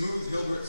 smooth Hilbert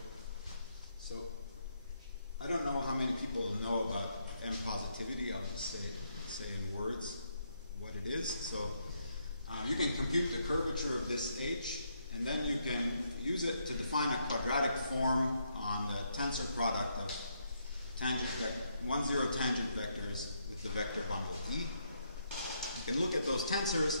Can look at those tensors,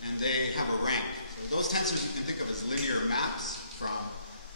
and they have a rank. So those tensors you can think of as linear maps from,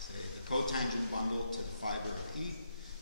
say, the cotangent bundle to the fiber of E.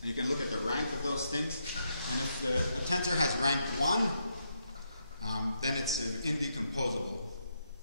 And you can look at the rank of those things. And if the, the tensor has rank 1, um, then it's an indecomposable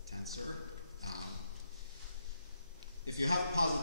tensor. Um, if you have positive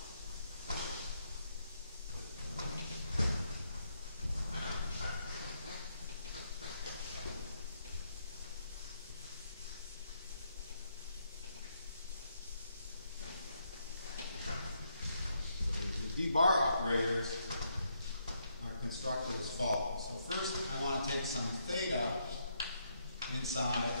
side.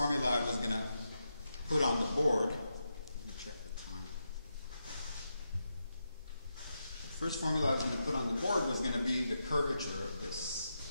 story that I was going to put on the board. The first formula I was going to put on the board was going to be the curvature of this.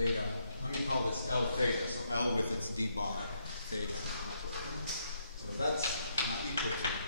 They, uh, let me call this L theta, so L with this d bar theta. So that's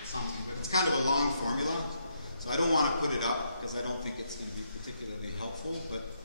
something, but it's kind of a long formula, so I don't want to put it up because I don't think it's going to be particularly helpful, but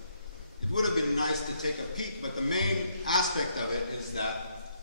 would have been nice to take a peek, but the main aspect of it is that,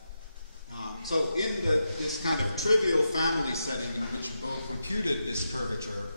um, so in the, this kind of trivial family setting in which Bohr computed this curvature,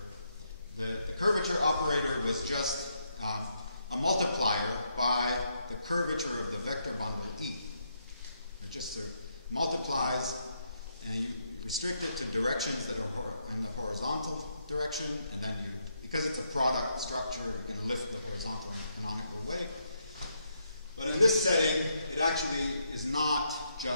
the, the curvature operator was just uh, a multiplier by the curvature of the vector bundle E. It just sort of multiplies, and you restrict it to directions that are in the horizontal direction, and then you, because it's a product structure,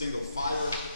single file.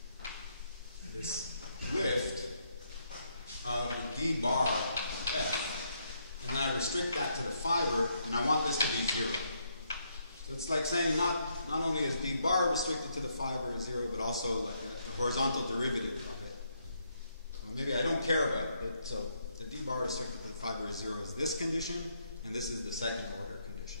this condition, and this is the second order condition.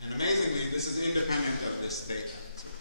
And amazingly, this is independent of this state.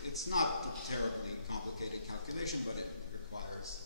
It's not a terribly complicated calculation, but it requires.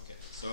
Okay, so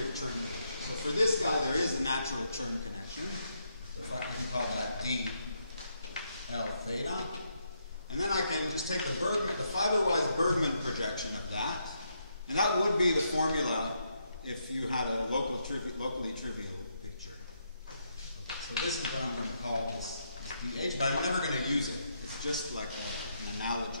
just like an analogy.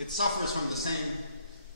It suffers from the same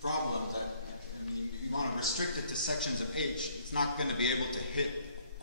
problem that I mean, you want to restrict it to sections of H. It's not going to be able to hit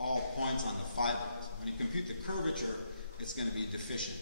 all points on the fibers. When you compute the curvature, it's going to be deficient.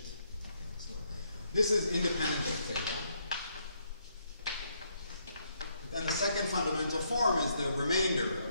So this is independent of theta. Then the second fundamental form is the remainder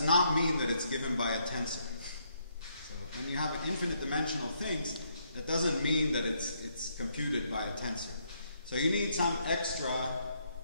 does not mean that it's given by a tensor. So when you have an infinite dimensional things, that doesn't mean that it's, it's computed by a tensor. So you need some extra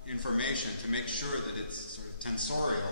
information to make sure that it's sort of tensorial.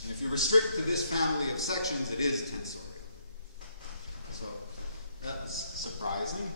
And if you restrict to this family of sections, it is tensorial. So that's surprising.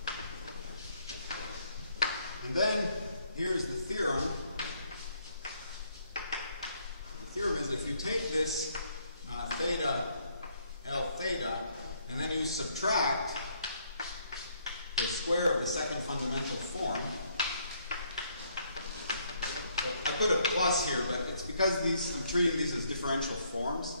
treating these as differential forms.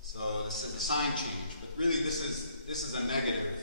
So this is a sign change, but really this is, this is a negative.